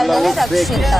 ಕಾಲದಲ್ಲಿ ರಕ್ಷಿತ.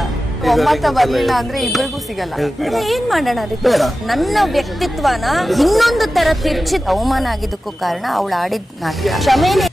ಒಮ್ಮತ ಬರ್ಲಿಲ್ಲ ಅಂದ್ರೆ ಇಬ್ಬರಿಗೂ ಸಿಗಲ್ಲ. ಈಗ ಏನ್ ಮಾಡೋಣ ಅದಕ್ಕೆ? ನನ್ನ ವ್ಯಕ್ತಿತ್ವನ ಇನ್ನೊಂದು ತರ ತಿರ್ಚಿ ಅವಮಾನ ಆಗಿದ್ದಕ್ಕೂ ಕಾರಣ ಅವಳು ಆಡಿದ ನಾಟಕ. ಕ್ಷಮೆನೇ.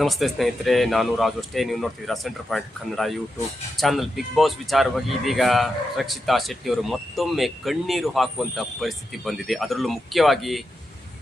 ನಮಸ್ತೆ ಸ್ನೇಹಿತರೆ ನಾನು ರಾಜು ಅಷ್ಟೇ. ನೀವು ನೋಡ್ತಿದ್ದೀರಾ centre point Kannada YouTube channel. Bigg Boss ವಿಚಾರವಾಗಿ ಇದೀಗ ರಕ್ಷಿತಾ ಶೆಟ್ಟಿ ಅವರು ಮತ್ತೊಮ್ಮೆ ಕಣ್ಣೀರು ಹಾಕುವಂತ ಪರಿಸ್ಥಿತಿ ಬಂದಿದೆ. ಅದರಲ್ಲೂ ಮುಖ್ಯವಾಗಿ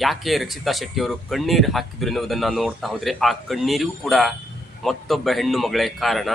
ಯಾಕೆ ರಕ್ಷಿತಾ ಶೆಟ್ಟಿ ಅವರು ಕಣ್ಣೀರು ಹಾಕಿದ್ರು ಎನ್ನುವುದನ್ನು ನೋಡ್ತಾ ಹೋದ್ರೆ ಆ ಕಣ್ಣೀರಿಗೂ ಕೂಡ ಮತ್ತೊಬ್ಬ ಹೆಣ್ಣು ಮಗಳೇ ಕಾರಣ.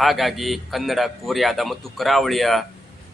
ಹಾಗಾಗಿ ಕನ್ನಡ ಕೋರಿಯಾದ ಮತ್ತು ಕರಾವಳಿಯ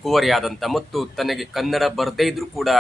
ಕುವರಿಯಾದಂಥ ಮತ್ತು ತನಗೆ ಕನ್ನಡ ಬರದೇ ಇದ್ರೂ ಕೂಡ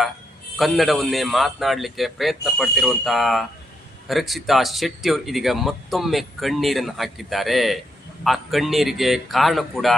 ಕನ್ನಡವನ್ನೇ ಮಾತನಾಡಲಿಕ್ಕೆ ಪ್ರಯತ್ನ ಪಡ್ತಿರುವಂತಹ ರಕ್ಷಿತಾ ಶೆಟ್ಟಿ ಅವರು ಇದೀಗ ಮತ್ತೊಮ್ಮೆ ಕಣ್ಣೀರನ್ನು ಹಾಕಿದ್ದಾರೆ. ಆ ಕಣ್ಣೀರಿಗೆ ಕಾರಣ ಕೂಡ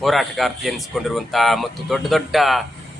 ಹೋರಾಟಗಾರ್ತಿ ಎನಿಸಿಕೊಂಡಿರುವಂಥ ಮತ್ತು ದೊಡ್ಡ ದೊಡ್ಡ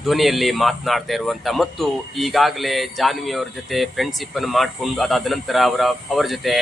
ಧ್ವನಿಯಲ್ಲಿ ಮಾತನಾಡ್ತಾ ಇರುವಂಥ ಮತ್ತು ಈಗಾಗಲೇ ಜಾನ್ವಿ ಅವರ ಜೊತೆ ಫ್ರೆಂಡ್ಶಿಪ್ ಅನ್ನು ಮಾಡಿಕೊಂಡು ಅದಾದ ನಂತರ ಅವರ ಅವರ ಜೊತೆ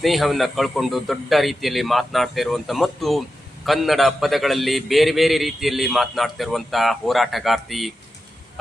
ಸ್ನೇಹವನ್ನು ಕಳ್ಕೊಂಡು ದೊಡ್ಡ ರೀತಿಯಲ್ಲಿ ಮಾತನಾಡ್ತಾ ಇರುವಂಥ ಮತ್ತು ಕನ್ನಡ ಪದಗಳಲ್ಲಿ ಬೇರೆ ಬೇರೆ ರೀತಿಯಲ್ಲಿ ಮಾತನಾಡ್ತಾ ಇರುವಂಥ ಹೋರಾಟಗಾರ್ತಿ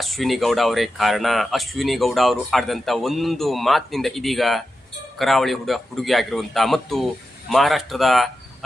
ಅಶ್ವಿನಿ ಗೌಡ ಅವರೇ ಕಾರಣ. ಅಶ್ವಿನಿ ಗೌಡ ಅವರು ಆಡಿದಂಥ ಒಂದು ಮಾತಿನಿಂದ ಇದೀಗ ಕರಾವಳಿ ಹುಡುಗ ಹುಡುಗಿಯಾಗಿರುವಂಥ ಮತ್ತು ಮಹಾರಾಷ್ಟ್ರದ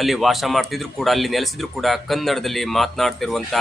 ಅಲ್ಲಿ ವಾಸ ಮಾಡ್ತಿದ್ರು ಕೂಡ, ಅಲ್ಲಿ ನೆಲೆಸಿದ್ರು ಕೂಡ ಕನ್ನಡದಲ್ಲಿ ಮಾತನಾಡ್ತಿರುವಂಥ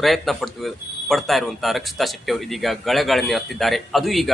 ಪ್ರಯತ್ನ ಪಡ್ತು ಪಡ್ತಾ ಇರುವಂಥ ರಕ್ಷಿತಾ ಶೆಟ್ಟಿ ಅವರು ಇದೀಗ ಗಳಗಳನ್ನೇ ಹತ್ತಿದ್ದಾರೆ. ಅದು ಈಗ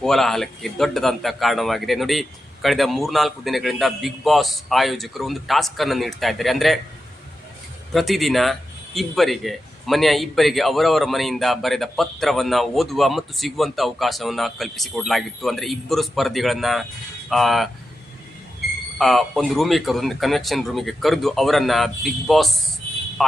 ಕೋಲಾಹಲಕ್ಕೆ ದೊಡ್ಡದಂಥ ಕಾರಣವಾಗಿದೆ. ನೋಡಿ ಕಳೆದ ಮೂರ್ನಾಲ್ಕು ದಿನಗಳಿಂದ ಬಿಗ್ ಬಾಸ್ ಆಯೋಜಕರು ಒಂದು ಟಾಸ್ಕನ್ನು ನೀಡ್ತಾ ಇದ್ದಾರೆ. ಅಂದ್ರೆ ಪ್ರತಿದಿನ ಇಬ್ಬರಿಗೆ, ಮನೆಯ ಇಬ್ಬರಿಗೆ ಅವರವರ ಮನೆಯಿಂದ ಬರೆದ ಪತ್ರವನ್ನ ಓದುವ ಮತ್ತು ಸಿಗುವಂತ ಅವಕಾಶವನ್ನ ಕಲ್ಪಿಸಿಕೊಡಲಾಗಿತ್ತು ಅಂದ್ರೆ ಇಬ್ಬರು ಸ್ಪರ್ಧಿಗಳನ್ನ ಒಂದು ರೂಮಿಗೆ ಕರೆದು, ಒಂದು ಕನ್ವೆಕ್ಷನ್ ರೂಮಿಗೆ ಕರೆದು ಅವರನ್ನು ಬಿಗ್ ಬಾಸ್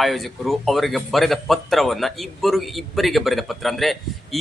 ಆಯೋಜಕರು ಅವರಿಗೆ ಬರೆದ ಪತ್ರವನ್ನ, ಇಬ್ಬರು, ಇಬ್ಬರಿಗೆ ಬರೆದ ಪತ್ರ. ಅಂದ್ರೆ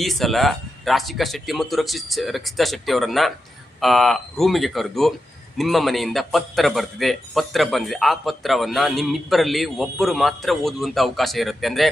ಈ ಸಲ ರಾಶಿಕಾ ಶೆಟ್ಟಿ ಮತ್ತು ರಕ್ಷಿತ್, ರಕ್ಷಿತಾ ಶೆಟ್ಟಿ ಅವರನ್ನ ರೂಮಿಗೆ ಕರೆದು ನಿಮ್ಮ ಮನೆಯಿಂದ ಪತ್ರ ಬರ್ತಿದೆ. ಪತ್ರ ಬಂದಿದೆ. ಆ ಪತ್ರವನ್ನು ನಿಮ್ಮಿಬ್ಬರಲ್ಲಿ ಒಬ್ಬರು ಮಾತ್ರ ಓದುವಂಥ ಅವಕಾಶ ಇರುತ್ತೆ. ಅಂದರೆ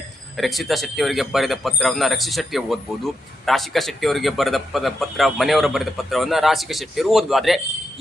ರಕ್ಷಿತಾ ಶೆಟ್ಟಿ ಅವರಿಗೆ ಬರೆದ ಪತ್ರವನ್ನು ರಕ್ಷಿ ಶೆಟ್ಟಿ ಓದ್ಬೋದು. ರಾಶಿಕಾ ಶೆಟ್ಟಿ ಅವರಿಗೆ ಬರೆದ ಪದ, ಪತ್ರ, ಮನೆಯವರ ಬರೆದ ಪತ್ರವನ್ನು ರಾಶಿಕಾ ಶೆಟ್ಟಿಯವರು ಓದ್ಬೋದು. ಆದರೆ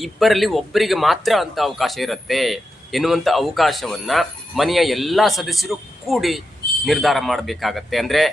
ಇಬ್ಬರಲ್ಲಿ ಒಬ್ಬರಿಗೆ ಮಾತ್ರ ಅಂತ ಅವಕಾಶ ಇರುತ್ತೆ ಎನ್ನುವಂಥ ಅವಕಾಶವನ್ನು ಮನೆಯ ಎಲ್ಲ ಸದಸ್ಯರು ಕೂಡಿ ನಿರ್ಧಾರ ಮಾಡಬೇಕಾಗತ್ತೆ. ಅಂದ್ರೆ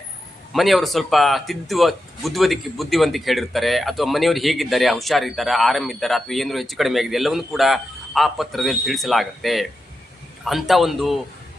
ಮನೆಯವರು ಸ್ವಲ್ಪ ತಿದ್ದುವ ಬುದ್ಧಿವಂತಿಕೆ ಬುದ್ಧಿವಂತಿಕೆ ಹೇಳಿರ್ತಾರೆ, ಅಥವಾ ಮನೆಯವರು ಹೇಗಿದ್ದಾರೆ, ಹುಷಾರಿದ್ದಾರೆ, ಆರಾಮಿದ್ದಾರಾ, ಅಥವಾ ಏನಾದ್ರು ಹೆಚ್ಚು ಕಡಿಮೆ ಆಗಿದೆ, ಎಲ್ಲವನ್ನು ಕೂಡ ಆ ಪತ್ರದಲ್ಲಿ ತಿಳಿಸಲಾಗುತ್ತೆ. ಅಂಥ ಒಂದು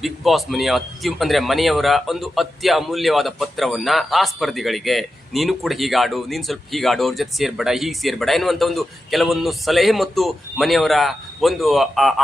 ಬಿಗ್ ಬಾಸ್ ಮನೆಯ ಅತ್ಯ, ಅಂದರೆ ಮನೆಯವರ ಒಂದು ಅತ್ಯ ಅಮೂಲ್ಯವಾದ ಪತ್ರವನ್ನು ಆ ಸ್ಪರ್ಧಿಗಳಿಗೆ, ನೀನು ಕೂಡ ಹೀಗಾಡು ನೀನು ಸ್ವಲ್ಪ ಹೀಗಾಡು ಅವ್ರ ಜೊತೆ ಸೇರ್ಬೇಡ, ಹೀಗೆ ಸೇರ್ಬೇಡ ಎನ್ನುವಂಥ ಒಂದು ಕೆಲವೊಂದು ಸಲಹೆ ಮತ್ತು ಮನೆಯವರ ಒಂದು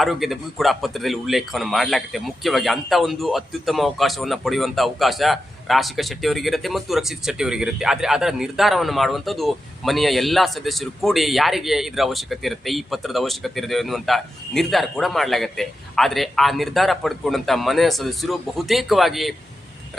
ಆರೋಗ್ಯದ ಬಗ್ಗೆ ಕೂಡ ಆ ಪತ್ರದಲ್ಲಿ ಉಲ್ಲೇಖವನ್ನು ಮಾಡಲಾಗುತ್ತೆ. ಮುಖ್ಯವಾಗಿ ಅಂಥ ಒಂದು ಅತ್ಯುತ್ತಮ ಅವಕಾಶವನ್ನು ಪಡೆಯುವಂಥ ಅವಕಾಶ ರಾಶಿಕಾ ಶೆಟ್ಟಿ ಅವರಿಗಿರುತ್ತೆ ಮತ್ತು ರಕ್ಷಿತ್ ಶೆಟ್ಟಿ ಅವರಿಗಿರುತ್ತೆ ಆದರೆ ಅದರ ನಿರ್ಧಾರವನ್ನು ಮಾಡುವಂಥದ್ದು ಮನೆಯ ಎಲ್ಲಾ ಸದಸ್ಯರು ಕೂಡಿ ಯಾರಿಗೆ ಇದರ ಅವಶ್ಯಕತೆ ಇರುತ್ತೆ? ಈ ಪತ್ರದ ಅವಶ್ಯಕತೆ ಇರುತ್ತೆ ಎನ್ನುವಂಥ ನಿರ್ಧಾರ ಕೂಡ ಮಾಡಲಾಗುತ್ತೆ. ಆದರೆ ಆ ನಿರ್ಧಾರ ಪಡೆದುಕೊಂಡಂಥ ಮನೆಯ ಸದಸ್ಯರು ಬಹುತೇಕವಾಗಿ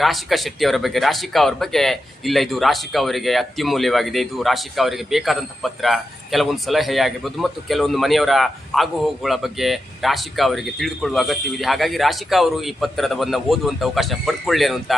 ರಾಶಿಕಾ ಶೆಟ್ಟಿ ಅವರ ಬಗ್ಗೆ, ರಾಶಿಕಾ ಅವರ ಬಗ್ಗೆ, ಇಲ್ಲ ಇದು ರಾಶಿಕಾ ಅವರಿಗೆ ಅತ್ಯಮೂಲ್ಯವಾಗಿದೆ, ಇದು ರಾಶಿಕಾ ಅವರಿಗೆ ಬೇಕಾದಂಥ ಪತ್ರ, ಕೆಲವೊಂದು ಸಲಹೆ ಆಗಿರ್ಬೋದು ಮತ್ತು ಕೆಲವೊಂದು ಮನೆಯವರ ಆಗು ಹೋಗುಗಳ ಬಗ್ಗೆ ರಾಶಿಕಾ ಅವರಿಗೆ ತಿಳಿದುಕೊಳ್ಳುವ ಅಗತ್ಯವಿದೆ. ಹಾಗಾಗಿ ರಾಶಿಕಾ ಅವರು ಈ ಪತ್ರದವನ್ನು ಓದುವಂಥ ಅವಕಾಶ ಪಡ್ಕೊಳ್ಳಿ ಅನ್ನುವಂಥ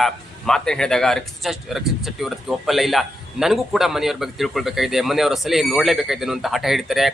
ಮಾತನ್ನು ಹೇಳಿದಾಗ ರಕ್ಷಿತ್ ರಕ್ಷಿತ್ ಶೆಟ್ಟಿ ಅವರದಕ್ಕೆ ಒಪ್ಪಲ್ಲ, ಇಲ್ಲ, ನನಗೂ ಕೂಡ ಮನೆಯವ್ರ ಬಗ್ಗೆ ತಿಳ್ಕೊಳ್ಬೇಕಾಗಿದೆ, ಮನೆಯವರ ಸಲಹೆ ನೋಡಲೇಬೇಕಾಗಿದೆ ಅಂತ ಹಠ ಹೇಳ್ತಾರೆ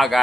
ಆಗ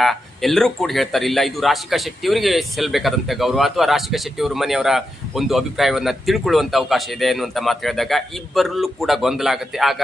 ಎಲ್ಲರೂ ಕೂಡ ಹೇಳ್ತಾರೆ, ಇಲ್ಲ, ಇದು ರಾಶಿಕಾ ಶೆಟ್ಟಿ ಅವರಿಗೆ ಸಲ್ಲಬೇಕಾದಂಥ ಗೌರವ ಅಥವಾ ರಾಶಿಕಾ ಶೆಟ್ಟಿ ಅವರು ಮನೆಯವರ ಒಂದು ಅಭಿಪ್ರಾಯವನ್ನ ತಿಳ್ಕೊಳ್ಳುವಂತ ಅವಕಾಶ ಇದೆ ಅನ್ನುವಂಥ ಮಾತು ಹೇಳಿದಾಗ ಇಬ್ಬರಲ್ಲೂ ಕೂಡ ಗೊಂದಲ ಆಗುತ್ತೆ. ಆಗ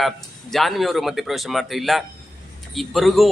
ಜಾನ್ವಿ ಅವರು ಮಧ್ಯಪ್ರವೇಶ ಮಾಡ್ತಾ, ಇಲ್ಲ, ಇಬ್ಬರಿಗೂ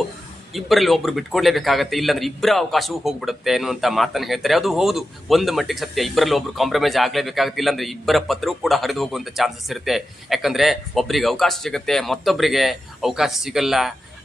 ಇಬ್ಬರಲ್ಲಿ ಒಬ್ರು ಬಿಟ್ಕೊಡ್ಲೇಬೇಕಾಗತ್ತೆ, ಇಲ್ಲಾಂದ್ರೆ ಇಬ್ಬರ ಅವಕಾಶವೂ ಹೋಗ್ಬಿಡುತ್ತೆ ಅನ್ನುವಂಥ ಮಾತನ್ನು ಹೇಳ್ತಾರೆ. ಅದು ಹೌದು, ಒಂದು ಮಟ್ಟಿಗೆ ಸತ್ಯ, ಇಬ್ಬರಲ್ಲಿ ಒಬ್ರು ಕಾಂಪ್ರಮೈಸ್ ಆಗಲೇಬೇಕಾಗುತ್ತೆ, ಇಲ್ಲಾಂದ್ರೆ ಇಬ್ಬರ ಪತ್ರವೂ ಕೂಡ ಹರಿದು ಹೋಗುವಂಥ ಚಾನ್ಸಸ್ ಇರುತ್ತೆ. ಯಾಕಂದ್ರೆ ಒಬ್ಬರಿಗೆ ಅವಕಾಶ ಸಿಗುತ್ತೆ ಮತ್ತೊಬ್ಬರಿಗೆ ಅವಕಾಶ ಸಿಗಲ್ಲ.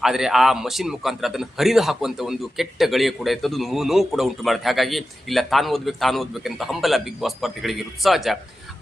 ಆದರೆ ಆ ಮಷಿನ್ ಮುಖಾಂತರ ಅದನ್ನು ಹರಿದು ಹಾಕುವಂಥ ಒಂದು ಕೆಟ್ಟ ಗಳಿಯ ಕೂಡ ಇರ್ತದೆ, ಅದು ನೋವು ನೋವು ಕೂಡ ಉಂಟು ಮಾಡುತ್ತೆ. ಹಾಗಾಗಿ ಇಲ್ಲ, ತಾನು ಓದ್ಬೇಕು, ತಾನು ಓದ್ಬೇಕಂತ ಹಂಬಲ ಬಿಗ್ ಬಾಸ್ ಸ್ಪರ್ಧಿಗಳಿಗೆ ಸಹಜ.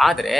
ಆದರೆ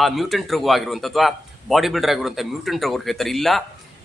ಆ ಮ್ಯೂಟೆಂಟ್ ರೋಗವಾಗಿರುವಂಥ ಅಥವಾ ಬಾಡಿ ಬಿಲ್ಡರ್ ಆಗಿರುವಂಥ ಮ್ಯೂಟೆಂಟ್ ರೋಗರು ಹೇಳ್ತಾರೆ, ಇಲ್ಲ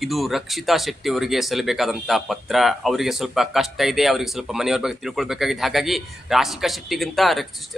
ಇದು ರಕ್ಷಿತಾ ಶೆಟ್ಟಿ ಅವರಿಗೆ ಸಲ್ಲಬೇಕಾದಂಥ ಪತ್ರ. ಅವರಿಗೆ ಸ್ವಲ್ಪ ಕಷ್ಟ ಇದೆ, ಅವರಿಗೆ ಸ್ವಲ್ಪ ಮನೆಯವ್ರ ಬಗ್ಗೆ ತಿಳ್ಕೊಳ್ಬೇಕಾಗಿದೆ. ಹಾಗಾಗಿ ರಾಶಿಕಾ ಶೆಟ್ಟಿಗಿಂತ ರಕ್ಷಿತ,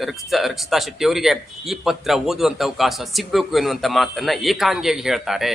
ರಕ್ಷಿತಾ ಶೆಟ್ಟಿ ಅವರಿಗೆ ಈ ಪತ್ರ ಓದುವಂಥ ಅವಕಾಶ ಸಿಗಬೇಕು ಎನ್ನುವಂಥ ಮಾತನ್ನ ಏಕಾಂಗಿಯಾಗಿ ಹೇಳ್ತಾರೆ.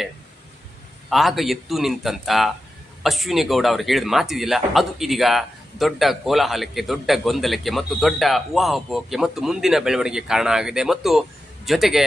ಆಗ ಎದ್ದು ನಿಂತಂತ ಅಶ್ವಿನಿ ಗೌಡ ಅವರು ಹೇಳಿದ ಮಾತಿದಿಲ್ಲ ಅದು ಇದೀಗ ದೊಡ್ಡ ಕೋಲಾಹಲಕ್ಕೆ, ದೊಡ್ಡ ಗೊಂದಲಕ್ಕೆ ಮತ್ತು ದೊಡ್ಡ ಊಹಾಪೋಹಕ್ಕೆ ಮತ್ತು ಮುಂದಿನ ಬೆಳವಣಿಗೆ ಕಾರಣ ಆಗಿದೆ. ಮತ್ತು ಜೊತೆಗೆ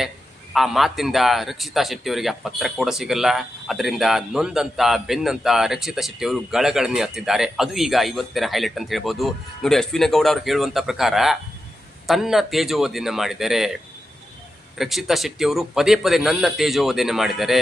ಆ ಮಾತಿಂದ ರಕ್ಷಿತಾ ಶೆಟ್ಟಿ ಅವರಿಗೆ ಆ ಪತ್ರ ಕೂಡ ಸಿಗಲ್ಲ. ಅದರಿಂದ ನೊಂದಂತ ಬೆನ್ನಂತ ರಕ್ಷಿತಾ ಶೆಟ್ಟಿಯವರು ಗಳಗಳನ್ನೇ ಹತ್ತಿದ್ದಾರೆ. ಅದು ಈಗ ಇವತ್ತಿನ ಹೈಲೈಟ್ ಅಂತ ಹೇಳ್ಬೋದು. ನೋಡಿ, ಅಶ್ವಿನಗೌಡ ಅವರು ಹೇಳುವಂತ ಪ್ರಕಾರ ತನ್ನ ತೇಜೋವಧಿಯನ್ನು ಮಾಡಿದರೆ ರಕ್ಷಿತಾ ಶೆಟ್ಟಿಯವರು ಪದೇ ಪದೇ ನನ್ನ ತೇಜೋವಧೆಯನ್ನು ಮಾಡಿದರೆ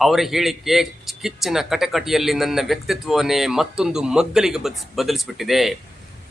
ಅವರ ಹೇಳಿಕೆ ಕಿಚ್ಚಿನ ಕಟಕಟಿಯಲ್ಲಿ ನನ್ನ ವ್ಯಕ್ತಿತ್ವವನ್ನೇ ಮತ್ತೊಂದು ಮಗ್ಗಲಿಗೆ ಬದಲಿಸ್ ಬದಲಿಸಿಬಿಟ್ಟಿದೆ.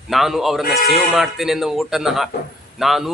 ನಾನು ಅವರನ್ನು ಸೇವ್ ಮಾಡ್ತೇನೆ ಅನ್ನೋ ಓಟನ್ನು ನಾನು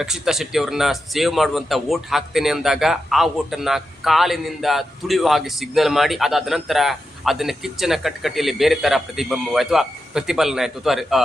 ರಕ್ಷಿತಾ ಶೆಟ್ಟಿ ಅವ್ರನ್ನ ಸೇವ್ ಮಾಡುವಂತ ಓಟ್ ಹಾಕ್ತೇನೆ ಅಂದಾಗ ಆ ಓಟನ್ನು ಕಾಲಿನಿಂದ ತುಳಿಯುವ ಹಾಗೆ ಸಿಗ್ನಲ್ ಮಾಡಿ, ಅದಾದ ನಂತರ ಅದನ್ನು ಕಿಚ್ಚನ ಕಟ್ಕಟ್ಟಿಯಲ್ಲಿ ಬೇರೆ ತರ ಪ್ರತಿಬಿಂಬವಾಯಿತು. ಪ್ರತಿಫಲನ ಆಯಿತು ಅಥವಾ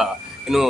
ಏನು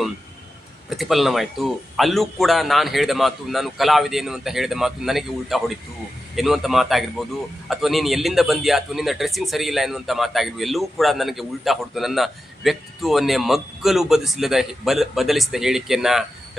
ಪ್ರತಿಫಲನವಾಯಿತು. ಅಲ್ಲೂ ಕೂಡ ನಾನು ಹೇಳಿದ ಮಾತು, ನಾನು ಕಲಾವಿದೆ ಎನ್ನುವಂತ ಹೇಳಿದ ಮಾತು ನನಗೆ ಉಲ್ಟಾ ಹೊಡಿತು ಎನ್ನುವಂಥ ಮಾತಾಗಿರ್ಬೋದು. ಅಥವಾ ನೀನು ಎಲ್ಲಿಂದ ಬಂದಿಯಾ ಅಥವಾ ನಿನ್ನ ಡ್ರೆಸ್ಸಿಂಗ್ ಸರಿ ಇಲ್ಲ ಎನ್ನುವಂತ ಮಾತಾಗಿರ್ಬೋದು. ಎಲ್ಲವೂ ಕೂಡ ನನಗೆ ಉಲ್ಟಾ ಹೊಡೆದು ನನ್ನ ವ್ಯಕ್ತಿತ್ವವನ್ನೇ ಮಗ್ಗಲು ಬದಲಿಸಿದ ಬಲ, ಬದಲಿಸಿದ ಹೇಳಿಕೆಯನ್ನ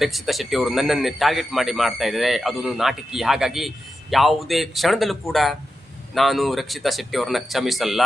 ರಕ್ಷಿತಾ ಶೆಟ್ಟಿ ಅವರು ನನ್ನನ್ನೇ ಟಾರ್ಗೆಟ್ ಮಾಡಿ ಮಾಡ್ತಾ ಇದ್ದಾರೆ. ಅದೊಂದು ನಾಟಕಿ ಹಾಗಾಗಿ ಯಾವುದೇ ಕ್ಷಣದಲ್ಲೂ ಕೂಡ ನಾನು ರಕ್ಷಿತಾ ಶೆಟ್ಟಿ ಅವ್ರನ್ನ ಕ್ಷಮಿಸಲ್ಲ.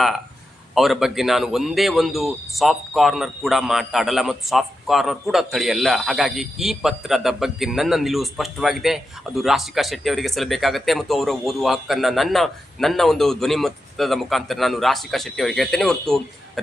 ಅವರ ಬಗ್ಗೆ ನಾನು ಒಂದೇ ಒಂದು ಸಾಫ್ಟ್ ಕಾರ್ನರ್ ಕೂಡ ಮಾತಾಡಲ್ಲ ಮತ್ತು ಸಾಫ್ಟ್ ಕಾರ್ನರ್ ಕೂಡ ತಳಿಯಲ್ಲ ಹಾಗಾಗಿ ಈ ಪತ್ರದ ಬಗ್ಗೆ ನನ್ನ ನಿಲುವು ಸ್ಪಷ್ಟವಾಗಿದೆ. ಅದು ರಾಶಿಕಾ ಶೆಟ್ಟಿ ಅವರಿಗೆ ಸಲ್ಲಬೇಕಾಗತ್ತೆ ಮತ್ತು ಅವರ ಓದುವ ಹಕ್ಕನ್ನು ನನ್ನ ನನ್ನ ಒಂದು ಧ್ವನಿ ಮತದ ಮುಖಾಂತರ ನಾನು ರಾಶಿಕಾ ಶೆಟ್ಟಿ ಅವರಿಗೆ ಹೇಳ್ತೇನೆ ಹೊರತು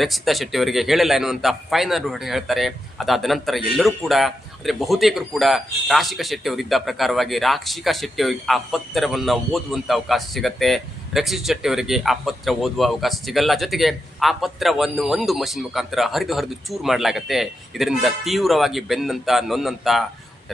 ರಕ್ಷಿತಾ ಶೆಟ್ಟಿ ಅವರಿಗೆ ಹೇಳಲ್ಲ ಎನ್ನುವಂಥ ಫೈನಲ್ ಹೇಳ್ತಾರೆ. ಅದಾದ ನಂತರ ಎಲ್ಲರೂ ಕೂಡ ಅಂದರೆ ಬಹುತೇಕರು ಕೂಡ ರಾಶಿಕಾ ಶೆಟ್ಟಿ ಅವರಿದ್ದ ಪ್ರಕಾರವಾಗಿ ರಾಕ್ಷಿಕ ಶೆಟ್ಟಿ ಅವರಿಗೆ ಆ ಪತ್ರವನ್ನು ಓದುವಂಥ ಅವಕಾಶ ಸಿಗುತ್ತೆ. ರಕ್ಷಿತ್ ಶೆಟ್ಟಿ ಅವರಿಗೆ ಆ ಪತ್ರ ಓದುವ ಅವಕಾಶ ಸಿಗಲ್ಲ. ಜೊತೆಗೆ ಆ ಪತ್ರವನ್ನು ಒಂದು ಮಷಿನ್ ಮುಖಾಂತರ ಹರಿದು ಹರಿದು ಚೂರು ಮಾಡಲಾಗತ್ತೆ. ಇದರಿಂದ ತೀವ್ರವಾಗಿ ಬೆನ್ನಂತ ನೊಂದಂಥ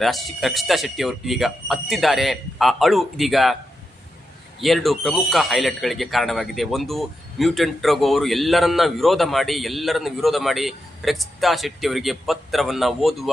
ರಾಶಿ ರಕ್ಷಿತಾ ಶೆಟ್ಟಿ ಅವರು ಈಗ ಹತ್ತಿದ್ದಾರೆ. ಆ ಅಳು ಇದೀಗ ಎರಡು ಪ್ರಮುಖ ಹೈಲೈಟ್ಗಳಿಗೆ ಕಾರಣವಾಗಿದೆ. ಒಂದು ಮ್ಯೂಟೆಂಟ್ ರಘು ಅವರು ಎಲ್ಲರನ್ನ ವಿರೋಧ ಮಾಡಿ, ಎಲ್ಲರನ್ನ ವಿರೋಧ ಮಾಡಿ ರಕ್ಷಿತಾ ಶೆಟ್ಟಿ ಅವರಿಗೆ ಪತ್ರವನ್ನ ಓದುವ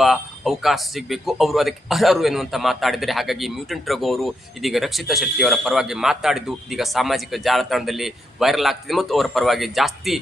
ಅವಕಾಶ ಸಿಗಬೇಕು. ಅವರು ಅದಕ್ಕೆ ಅರ್ಹರು ಎನ್ನುವಂತ ಮಾತಾಡಿದರೆ ಹಾಗಾಗಿ ಮ್ಯೂಟೆಂಟ್ ರಘು ಅವರು ಇದೀಗ ರಕ್ಷಿತಾ ಶೆಟ್ಟಿ ಅವರ ಪರವಾಗಿ ಮಾತಾಡಿದ್ದು ಇದೀಗ ಸಾಮಾಜಿಕ ಜಾಲತಾಣದಲ್ಲಿ ವೈರಲ್ ಆಗ್ತಿದೆ ಮತ್ತು ಅವರ ಪರವಾಗಿ ಜಾಸ್ತಿ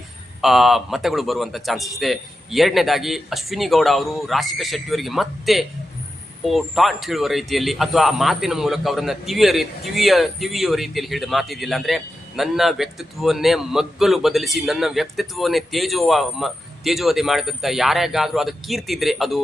ಮತಗಳು ಬರುವಂತ ಚಾನ್ಸಸ್ ಇದೆ. ಎರಡನೇದಾಗಿ ಅಶ್ವಿನಿ ಗೌಡ ಅವರು ರಾಶಿಕಾ ಶೆಟ್ಟಿಯವರಿಗೆ ಮತ್ತೆ ಓ, ಟಾಂಟ್ ಹೇಳುವ ರೀತಿಯಲ್ಲಿ ಅಥವಾ ಆ ಮಾತಿನ ಮೂಲಕ ಅವರನ್ನು ತಿವಿಯ ರೀ, ತಿವಿಯ, ತಿವಿಯುವ ರೀತಿಯಲ್ಲಿ ಹೇಳಿದ ಮಾತಿದೆಯಲ್ಲ ಅಂದರೆ ನನ್ನ ವ್ಯಕ್ತಿತ್ವವನ್ನೇ ಮಗ್ಗಲು ಬದಲಿಸಿ, ನನ್ನ ವ್ಯಕ್ತಿತ್ವವನ್ನೇ ತೇಜೋವ, ಮ- ಮಾಡಿದಂಥ ಯಾರ್ಯಾಗಾದರೂ ಅದು ಕೀರ್ತಿ ಇದ್ದರೆ ಅದು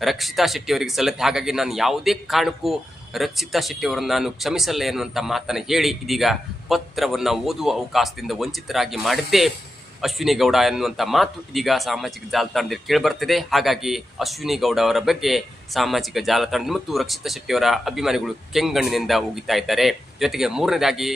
ರಕ್ಷಿತಾ ಶೆಟ್ಟಿ ಅವರಿಗೆ ಸಲ್ಲತ್ತೆ. ಹಾಗಾಗಿ ನಾನು ಯಾವುದೇ ಕಾರಣಕ್ಕೂ ರಕ್ಷಿತಾ ಶೆಟ್ಟಿ ಅವರನ್ನು ನಾನು ಕ್ಷಮಿಸಲ್ಲ ಎನ್ನುವಂಥ ಮಾತನ್ನು ಹೇಳಿ ಇದೀಗ ಪತ್ರವನ್ನು ಓದುವ ಅವಕಾಶದಿಂದ ವಂಚಿತರಾಗಿ ಮಾಡಿದ್ದೇ. ಅಶ್ವಿನಿ ಗೌಡ ಎನ್ನುವಂಥ ಮಾತು ಇದೀಗ ಸಾಮಾಜಿಕ ಜಾಲತಾಣದಲ್ಲಿ ಕೇಳಿಬರ್ತದೆ ಹಾಗಾಗಿ ಅಶ್ವಿನಿ ಗೌಡ ಅವರ ಬಗ್ಗೆ ಸಾಮಾಜಿಕ ಜಾಲತಾಣ ಮತ್ತು ರಕ್ಷಿತ ಶೆಟ್ಟಿಯವರ ಅಭಿಮಾನಿಗಳು ಕೆಂಗಣ್ಣಿನಿಂದ ಉಗಿತಾ ಇದ್ದಾರೆ. ಜೊತೆಗೆ ಮೂರನೇದಾಗಿ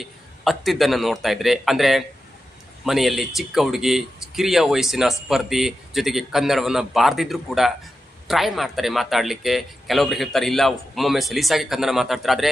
ಅತ್ತಿದ್ದನ್ನು ನೋಡ್ತಾ ಇದ್ರೆ, ಅಂದರೆ ಮನೆಯಲ್ಲಿ ಚಿಕ್ಕ ಹುಡುಗಿ, ಕಿರಿಯ ವಯಸ್ಸಿನ ಸ್ಪರ್ಧಿ, ಜೊತೆಗೆ ಕನ್ನಡವನ್ನು ಬಾರ್ದಿದ್ರು ಕೂಡ ಟ್ರೈ ಮಾಡ್ತಾರೆ ಮಾತಾಡಲಿಕ್ಕೆ. ಕೆಲವೊಬ್ರು ಹೇಳ್ತಾರೆ, ಇಲ್ಲ, ಒಮ್ಮೊಮ್ಮೆ ಸಲೀಸಾಗಿ ಕನ್ನಡ ಮಾತಾಡ್ತಾರೆ. ಆದರೆ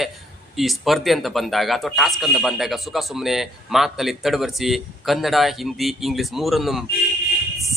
ಈ ಸ್ಪರ್ಧೆ ಅಂತ ಬಂದಾಗ ಅಥವಾ ಟಾಸ್ಕ್ ಅಂತ ಬಂದಾಗ ಸುಖ ಸುಮ್ಮನೆ ಮಾತಲ್ಲಿ ತಡವರಿಸಿ ಕನ್ನಡ, ಹಿಂದಿ, ಇಂಗ್ಲೀಷ್ ಮೂರನ್ನು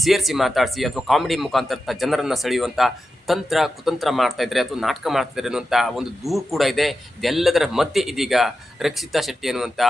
ಸೇರಿಸಿ ಮಾತಾಡಿಸಿ ಅಥವಾ ಕಾಮಿಡಿ ಮುಖಾಂತರ ಜನರನ್ನ ಸೆಳೆಯುವಂಥ ತಂತ್ರ ಕುತಂತ್ರ ಮಾಡ್ತಾ ಇದ್ದಾರೆ ಅಥವಾ ನಾಟಕ ಮಾಡ್ತಾ ಇದ್ರೆ ಅನ್ನುವಂಥ ಒಂದು ದೂರು ಕೂಡ ಇದೆ. ಇದೆಲ್ಲದರ ಮಧ್ಯೆ ಇದೀಗ ರಕ್ಷಿತಾ ಶೆಟ್ಟಿ ಅನ್ನುವಂಥ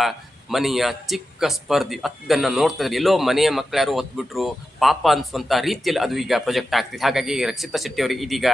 ಮನೆಯ ಚಿಕ್ಕ ಸ್ಪರ್ಧಿ ಅದನ್ನು ನೋಡ್ತಾ ಇದ್ದಾರೆ ಎಲ್ಲೋ ಮನೆಯ ಮಕ್ಕಳು ಯಾರೋ ಹೊತ್ಬಿಟ್ರು ಪಾಪ ಅನ್ಸುವಂಥ ರೀತಿಯಲ್ಲಿ ಅದು ಈಗ ಪ್ರೊಜೆಕ್ಟ್ ಆಗ್ತಿದೆ. ಹಾಗಾಗಿ ರಕ್ಷಿತಾ ಶೆಟ್ಟಿ ಅವರು ಇದೀಗ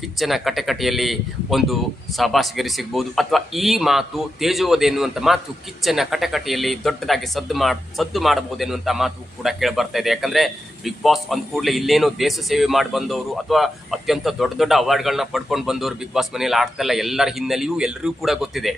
ಕಿಚ್ಚನ ಕಟಕಟೆಯಲ್ಲಿ ಒಂದು ಸಹಭಾಷಿಗರಿ ಸಿಗ್ಬೋದು. ಅಥವಾ ಈ ಮಾತು ತೇಜೋದೆ ಎನ್ನುವಂಥ ಮಾತು ಕಿಚ್ಚನ ಕಟಕಟೆಯಲ್ಲಿ ದೊಡ್ಡದಾಗಿ ಸದ್ದು ಮಾಡಿ, ಸದ್ದು ಮಾಡಬಹುದು ಎನ್ನುವಂಥ ಮಾತು ಕೂಡ ಕೇಳಿ ಬರ್ತಾ ಇದೆ. ಯಾಕಂದ್ರೆ ಬಿಗ್ ಬಾಸ್ ಅಂದ ಕೂಡಲೇ ಇಲ್ಲೇನೋ ದೇಶ ಸೇವೆ ಮಾಡಿ ಬಂದವರು ಅಥವಾ ಅತ್ಯಂತ ದೊಡ್ಡ ದೊಡ್ಡ ಅವಾರ್ಡ್ಗಳನ್ನ ಪಡ್ಕೊಂಡು ಬಂದವರು ಬಿಗ್ ಬಾಸ್ ಮನೆಯಲ್ಲಿ ಆಡ್ತಾ ಎಲ್ಲರ ಹಿನ್ನೆಲೆಯೂ ಎಲ್ಲರಿಗೂ ಕೂಡ ಗೊತ್ತಿದೆ.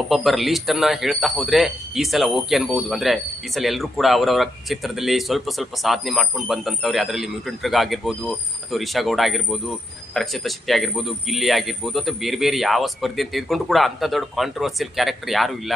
ಒಬ್ಬೊಬ್ಬರ ಲೀಸ್ಟನ್ನು ಹೇಳ್ತಾ ಹೋದ್ರೆ ಈ ಸಲ ಓಕೆ ಅನ್ಬಹುದು. ಅಂದ್ರೆ ಈ ಸಲ ಎಲ್ಲರೂ ಕೂಡ ಅವರವರ ಕ್ಷೇತ್ರದಲ್ಲಿ ಸ್ವಲ್ಪ ಸ್ವಲ್ಪ ಸಾಧನೆ ಮಾಡ್ಕೊಂಡು ಬಂದಂಥವ್ರೆ ಅದರಲ್ಲಿ ಮ್ಯೂಟೆಂಟ್ರ್ಗ್ ಆಗಿರ್ಬೋದು, ಅಥವಾ ರಿಷಾ ಗೌಡ ಆಗಿರ್ಬೋದು, ರಕ್ಷಿತಾ ಶೆಟ್ಟಿ ಆಗಿರ್ಬೋದು, ಗಿಲ್ಲಿ ಆಗಿರ್ಬೋದು, ಅಥವಾ ಬೇರೆ ಬೇರೆ ಯಾವ ಸ್ಪರ್ಧೆ ಅಂತ ತೆಗೆದುಕೊಂಡು ಕೂಡ ಅಂತ ದೊಡ್ಡ ಕಾಂಟ್ರವರ್ಸಿಯಲ್ ಕ್ಯಾರೆಕ್ಟರ್ ಯಾರೂ ಇಲ್ಲ.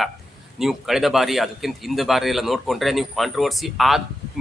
ನೀವು ಕಳೆದ ಬಾರಿ, ಅದಕ್ಕಿಂತ ಹಿಂದೆ ಬಾರಿ ಎಲ್ಲ ನೋಡ್ಕೊಂಡ್ರೆ ನೀವು ಕಾಂಟ್ರವರ್ಸಿ ಆ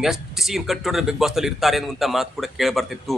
ನೆಕ್ಸ್ಟ್ ಸೀನ್ ಕಟ್ಟೋದ್ರೆ ಬಿಗ್ ಬಾಸ್ ಅಲ್ಲಿ ಇರ್ತಾರೆ ಅನ್ನುವಂಥ ಮಾತು ಕೂಡ ಕೇಳಿ ಬರ್ತಿತ್ತು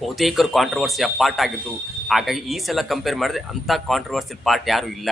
ಬಹುತೇಕರು ಕಾಂಟ್ರವರ್ಸಿಯ ಪಾರ್ಟ್ ಆಗಿದ್ದು. ಹಾಗಾಗಿ ಈ ಸಲ ಕಂಪೇರ್ ಮಾಡಿದ್ರೆ ಅಂಥ ಕಾಂಟ್ರವರ್ಸಿಯಲ್ ಪಾರ್ಟ್ ಯಾರೂ ಇಲ್ಲ.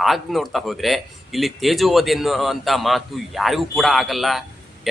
ಹಾಗೆ ನೋಡ್ತಾ ಹೋದರೆ ಇಲ್ಲಿ ತೇಜೋವಧಿ ಅನ್ನುವಂಥ ಮಾತು ಯಾರಿಗೂ ಕೂಡ ಆಗಲ್ಲ.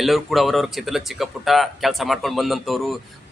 ಎಲ್ಲರೂ ಕೂಡ ಅವರವ್ರ ಕ್ಷೇತ್ರದಲ್ಲಿ ಚಿಕ್ಕ ಪುಟ್ಟ ಕೆಲಸ ಮಾಡ್ಕೊಂಡು ಬಂದಂಥವ್ರು.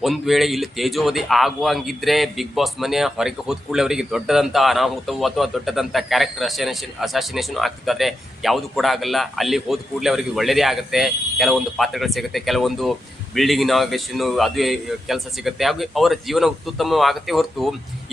ಒಂದು ವೇಳೆ ಇಲ್ಲಿ ತೇಜೋವಧಿ ಆಗುವಂಗಿದ್ರೆ ಬಿಗ್ ಬಾಸ್ ಮನೆ ಹೊರಗೆ ಹೋದ ಕೂಡಲೇ ಅವರಿಗೆ ದೊಡ್ಡದಂಥ ಅನಾಹುತವು ಅಥವಾ ದೊಡ್ಡದಂಥ ಕ್ಯಾರೆಕ್ಟರ್ ಅಸಾಸಿನೇಷನ್ ಅಸಾಸಿನೇಷನ್ ಆಗ್ತಿದ್ದಾದ್ರೆ ಯಾವುದು ಕೂಡ ಆಗಲ್ಲ. ಅಲ್ಲಿ ಹೋದ ಕೂಡಲೇ ಅವರಿಗೆ ಒಳ್ಳೆಯದೇ ಆಗುತ್ತೆ. ಕೆಲವೊಂದು ಪಾತ್ರಗಳು ಸಿಗುತ್ತೆ. ಕೆಲವೊಂದು ಬಿಲ್ಡಿಂಗ್ ಇನಾಗ್ರೇಷನ್ ಅದು ಕೆಲಸ ಸಿಗುತ್ತೆ. ಹಾಗೂ ಅವರ ಜೀವನ ಉತ್ತುತ್ತಮವಾಗುತ್ತೆ ಹೊರತು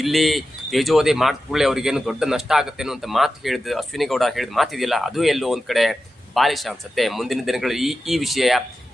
ಇಲ್ಲಿ ತೇಜೋದಯ ಮಾಡಿದ ಕೂಡಲೇ ಅವರಿಗೇನು ದೊಡ್ಡ ನಷ್ಟ ಆಗುತ್ತೆ ಅನ್ನುವಂಥ ಮಾತು ಹೇಳಿದ ಅಶ್ವಿನಿ ಗೌಡ ಹೇಳಿದ ಮಾತಿದೆಯಲ್ಲ, ಅದು ಎಲ್ಲೋ ಒಂದು ಕಡೆ ಬಾಲಿಶ ಅನ್ಸುತ್ತೆ. ಮುಂದಿನ ದಿನಗಳಲ್ಲಿ ಈ ಈ ವಿಷಯ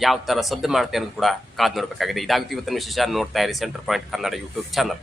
ಯಾವ ಥರ ಸದ್ದು ಮಾಡುತ್ತೆ ಅನ್ನೋದು ಕೂಡ ಕಾದು ನೋಡಬೇಕಾಗಿದೆ. ಇದಾಗುತ್ತೆ ಇವತ್ತಿನ ವಿಶೇಷ ನೋಡ್ತಾ ಇರಿ centre point Kannada YouTube channel.